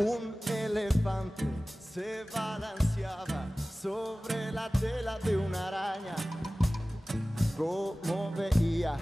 Un elefante se balanceaba sobre la tela de una araña. Como veía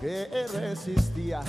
que resistía,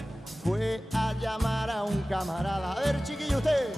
fue a llamar a un camarada. A ver, chiquillo, usted.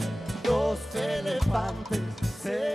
Dos elefantes se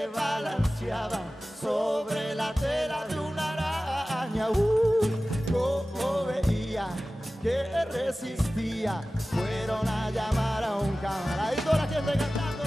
que resistía, fueron a llamar a un camarada. Y toda la gente cantando.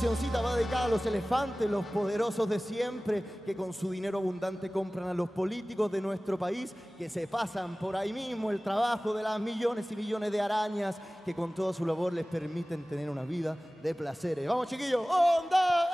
Cancioncita va dedicada a los elefantes, los poderosos de siempre, que con su dinero abundante compran a los políticos de nuestro país, que se pasan por ahí mismo el trabajo de las millones y millones de arañas, que con toda su labor les permiten tener una vida de placeres. Vamos, chiquillos. ¡Onda!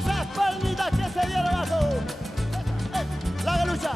Esas palmitas que se dieron a todos. ¡La galucha!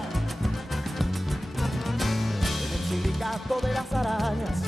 En el sindicato de las arañas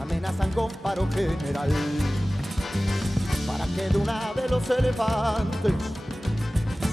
amenazan con paro general los elefantes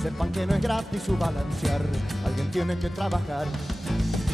sepan que no es gratis su balancear, alguien tiene que trabajar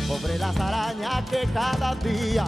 sobre las arañas que cada día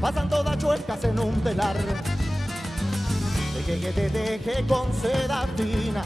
pasan todas chuecas en un telar. Deje que te deje con seda fina,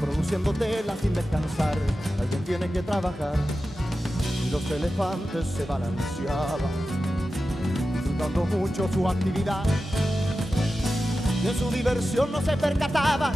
produciendo tela sin descansar, alguien tiene que trabajar y los elefantes se balanceaban disfrutando mucho su actividad. De su diversión no se percataban,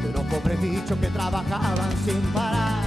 pero pobres bichos que trabajaban sin parar.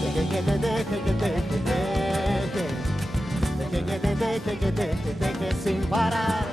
Deje que te deje, que te deje, deje. Deje que te deje, que te deje, deje sin parar.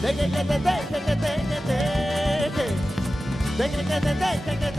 Deje que te deje, que te deje, deje. Deje que te deje, que te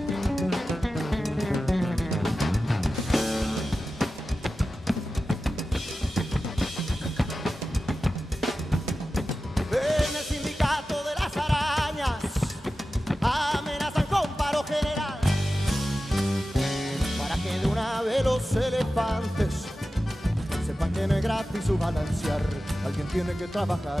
gratis su balancear. Alguien tiene que trabajar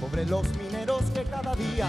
sobre los mineros que cada día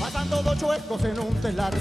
pasan todos chuecos en un telar.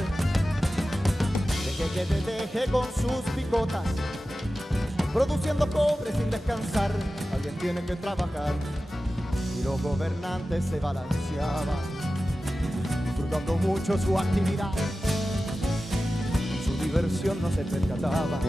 Deje que te deje con sus picotas produciendo cobre sin descansar. Alguien tiene que trabajar y los gobernantes se balanceaban, disfrutando mucho su actividad. Diversión no se percataba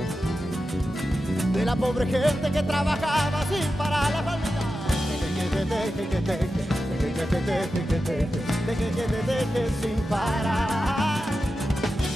de la pobre gente que trabajaba sin parar la palmita. Deje que te deje, que te deje, deje que te deje, que te deje, deje que te deje sin parar.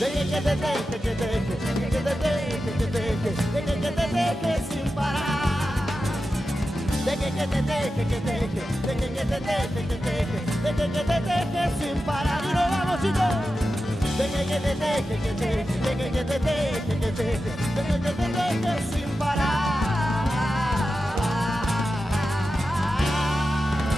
Deje que te deje, que te deje, deje que te deje, que te deje, deje que te deje sin parar. Deje que te deje, que te deje, deje que te deje, que te deje, deje que te deje sin parar. Y nos vamos chicos.